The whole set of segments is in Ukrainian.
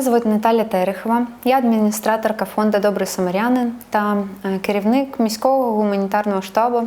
Мене звуть Наталя Терехова, я адміністраторка фонду Добрий Самарянин та е, керівник міського гуманітарного штабу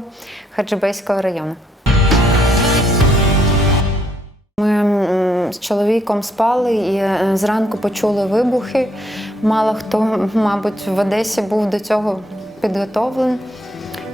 Хаджибейського району. Ми з чоловіком спали і е, зранку почули вибухи. Мало хто, мабуть, в Одесі був до цього підготовлений,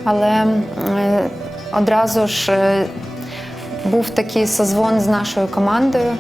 але е, одразу ж був такий созвон з нашою командою.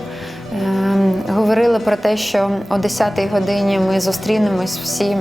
Ем, Говорили про те, що о 10-й годині ми зустрінемось всі.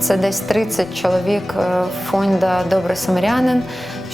Це десь 30 чоловік фонда фонду Добрий Самарянин,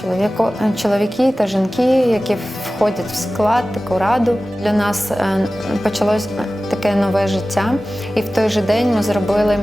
е, чоловіки та жінки, які входять в склад, таку раду. Для нас е, почалось таке нове життя. І в той же день ми зробили.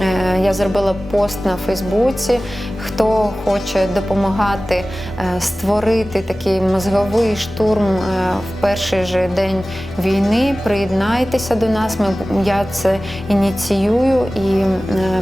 Е, Я зробила пост на Фейсбуці. Хто хоче допомагати е, створити такий мозговий штурм е, в перший же день війни, приєднайтеся до нас. Ми, я це ініціюю і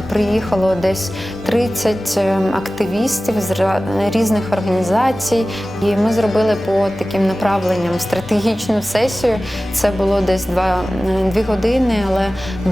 приїхало десь 30 е, активістів з різних організацій. І ми зробили по таким направленням стратегічну сесію. Це було десь два, е, дві години, але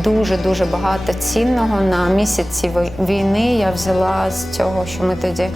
дуже дуже багато цінного на місяці війни. Я взяла з цього, що ми тоді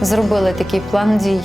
зробили такий план дій.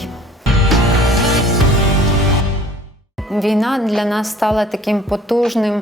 Війна для нас стала таким потужним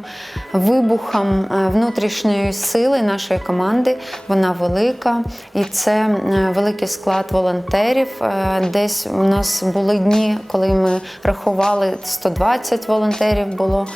вибухом е, внутрішньої сили нашої команди. Вона велика, і це е, великий склад волонтерів. Е, Десь у нас були дні, коли ми рахували 120 волонтерів було.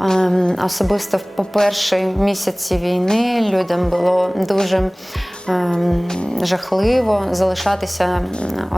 Ем, Особисто по першій місяці війни людям було дуже жахливо залишатися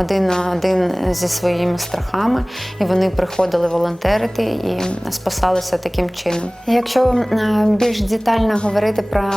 один на один зі своїми страхами, і вони приходили волонтерити і спасалися таким чином. Якщо е, більш детально говорити про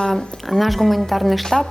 наш гуманітарний штаб,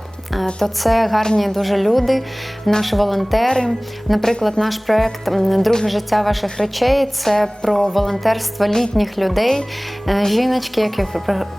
то це гарні дуже люди, наші волонтери. Наприклад, наш проект Друге життя ваших речей це про волонтерство літніх людей, е, жіночки, які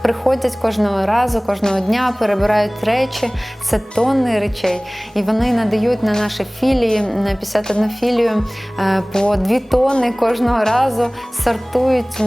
приходять кожного разу, кожного дня, перебирають речі. Це тонни речей. І вони надають на наші філії, на 51 філію е, по 2 тонни кожного разу, сортують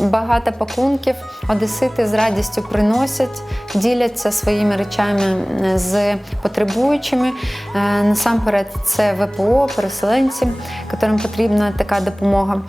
багато пакунків. Одесити з радістю приносять, діляться своїми речами е, з потребуючими. Е, Насамперед, це ВПО, переселенці, яким потрібна така допомога.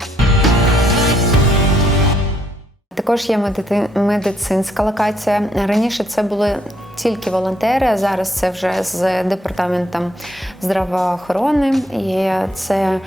Також є медицинська локація. Раніше це були тільки волонтери, а зараз це вже з департаментом здравоохорони. І це е,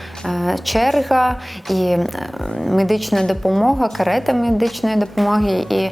черга, і е, медична допомога, карета медичної допомоги, і е,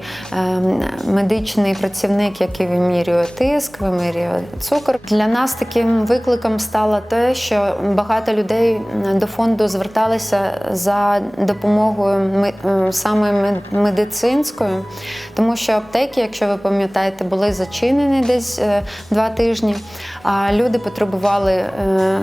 медичний працівник, який вимірює тиск, вимірює цукор. Для нас таким викликом стало те, що багато людей до фонду зверталися за допомогою саме мед- медицинською, тому що аптеки, якщо ви пам'ятаєте, були зачинені десь е, два тижні. А люди потребували е,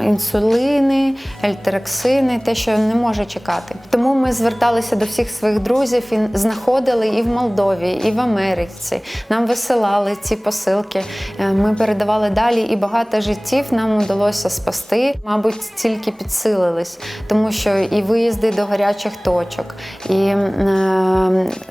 інсулини, ельтероксини, те, що не може чекати. Тому ми зверталися до всіх своїх друзів і знаходили і в Молдові, і в Америці. Нам висилали ці посилки. Е, Ми передавали далі, і багато життів нам вдалося спасти. Мабуть, тільки підсилились, тому що і виїзди до гарячих точок, і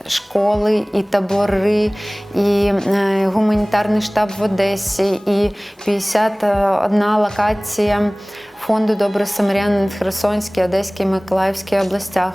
школи, і табори, і е, гуманітарний штаб в Одесі, і 51 локація. Фонду Добрий Самарянин в Херсонській, Одеській, Миколаївській областях.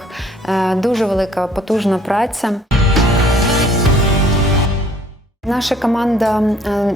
Е, Дуже велика потужна праця. Наша команда е,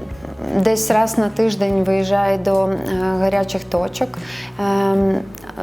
десь раз на тиждень виїжджає до е, гарячих точок.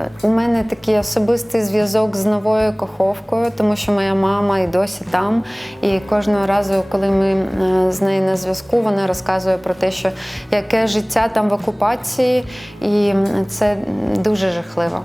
Е, У мене такий особистий зв'язок з новою Каховкою, тому що моя мама і досі там. І кожного разу, коли ми е, з нею на зв'язку, вона розказує про те, що яке життя там в окупації, і це дуже жахливо.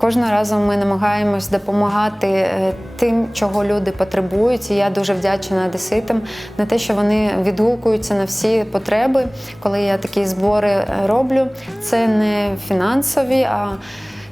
Кожного разу ми намагаємось допомагати е, тим, чого люди потребують. І я дуже вдячна одеситам на те, що вони відгукуються на всі потреби. Коли я такі збори е, роблю, це не фінансові, а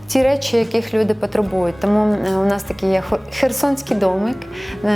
ті речі, яких люди потребують. Тому е, у нас такий є херсонський домик, е,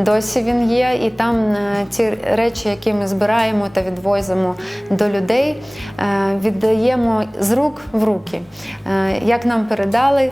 досі він є, і там е, ті речі, які ми збираємо та відвозимо до людей, е, віддаємо з рук в руки. Е, Як нам передали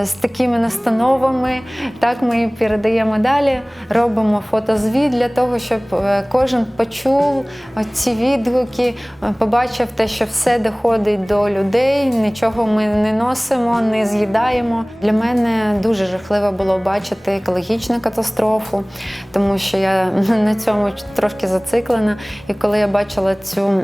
е, з такими настановами, так ми передаємо далі. Робимо фотозвіт для того, щоб е, кожен почув ці відгуки, е, побачив те, що все доходить до людей, нічого ми не носимо, не з'їдаємо. Для мене дуже жахливо було бачити екологічну катастрофу, тому що я на цьому трошки зациклена. І коли я бачила цю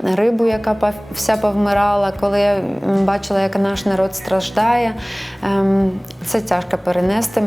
рибу, яка вся повмирала, коли я бачила, як наш народ страждає, ем, це тяжко перенести.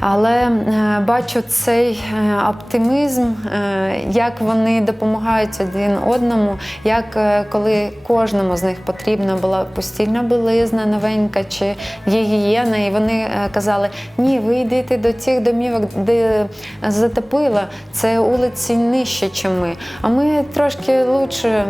Але е, бачу цей е, оптимізм, е, як вони допомагають один одному, як коли кожному з них потрібна була постільна білизна новенька чи гігієна, і вони казали: ні, ви йдете до тих домівок, де затопило, це вулиці нижче, ніж ми. А ми трошки лучше,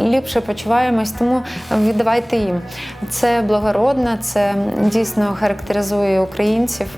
ліпше почуваємось, тому віддавайте їм. Це благородно, це дійсно характеризує українців.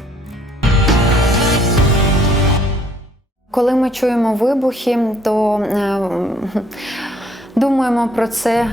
Коли ми чуємо вибухи, то е, думаємо про це,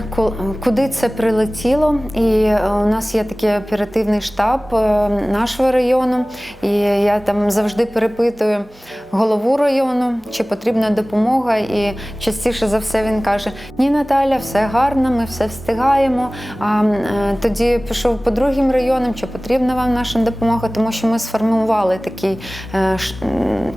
куди це прилетіло. І е, у нас є такий оперативний штаб е, нашого району, і я там завжди перепитую голову району, чи потрібна допомога. І частіше за все він каже: Ні, Наталя, все гарно, ми все встигаємо. А е, тоді пішов по другим районам, чи потрібна вам наша допомога, тому що ми сформували такий,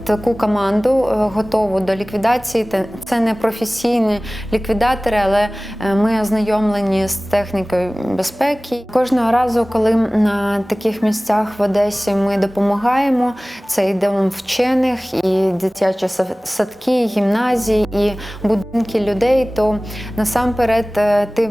таку команду готову до ліквідації. Це не професійні ліквідатори, але е, ми ознайомлені з технікою безпеки. Кожного разу, коли на таких місцях в Одесі ми допомагаємо, це і вчених, і дитячі садки, і гімназії, і будинки людей, то насамперед е, ти.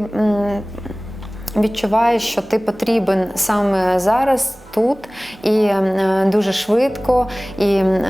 Відчуваєш, що ти потрібен саме зараз тут і е, дуже швидко. І, е,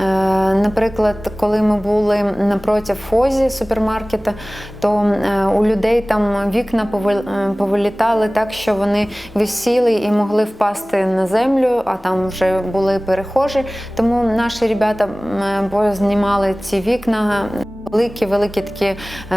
наприклад, коли ми були напроти Фозі супермаркета, то е, у людей там вікна повил- повилітали так, що вони висіли і могли впасти на землю, а там вже були перехожі. Тому наші ребята м, познімали ці вікна. Великі, великі такі е,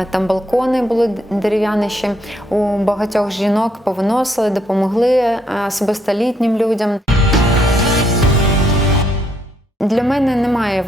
там балкони були дерев'яні ще. У багатьох жінок повиносили, допомогли е, особисто літнім людям. Для мене немає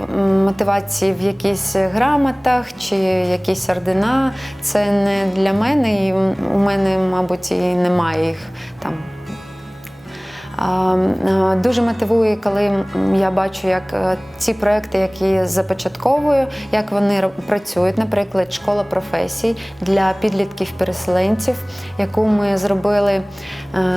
мотивації в якихось грамотах чи якісь ордена. Це не для мене, і у мене, мабуть, і немає їх там. Дуже мотивує, коли я бачу, як е, ці проекти, які започатковую, як вони працюють, наприклад, школа професій для підлітків-переселенців, яку ми зробили е,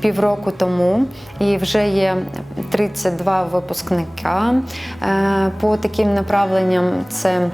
півроку тому, і вже є 32 випускника. Е, По таким направленням це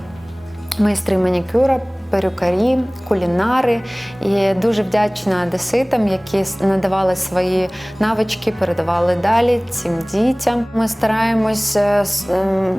майстри манікюра, перукарі, кулінари. І дуже вдячна одеситам, які надавали свої навички, передавали далі цим дітям. Ми стараємось е, ем,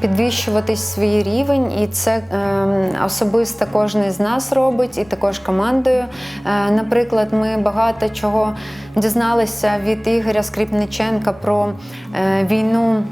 підвищувати свій рівень, і це ем, особисто кожен з нас робить, і також командою. Е, Наприклад, ми багато чого дізналися від Ігоря Скрипниченка про е, війну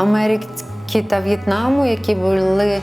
Америки. Кі та В'єтнаму, які були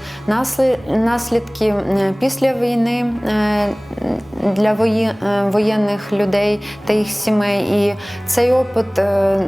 наслідки е, після війни е, для е, воєнних людей та їх сімей. І цей опит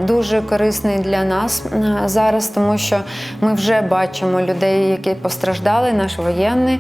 дуже корисний для нас зараз, тому що ми вже бачимо людей, які постраждали, наші воєнні,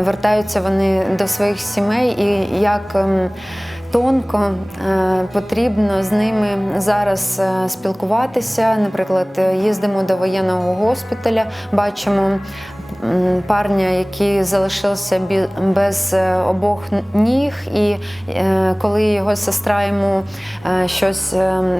вертаються вони до своїх сімей і як. Тонко е, потрібно з ними зараз е, спілкуватися. Наприклад, е, їздимо до воєнного госпіталя, бачимо парня, який залишився без обох ніг, і коли його сестра йому щось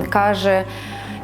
каже.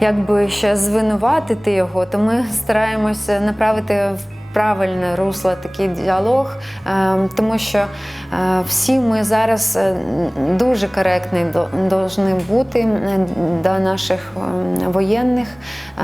Якби ще звинуватити його, то ми стараємося направити в правильне русло такий діалог, е, тому що е, всі ми зараз е, дуже коректні до- бути е, до наших е, воєнних, е,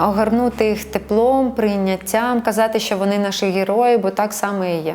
огорнути їх теплом, прийняттям, казати, що вони наші герої, бо так само і є.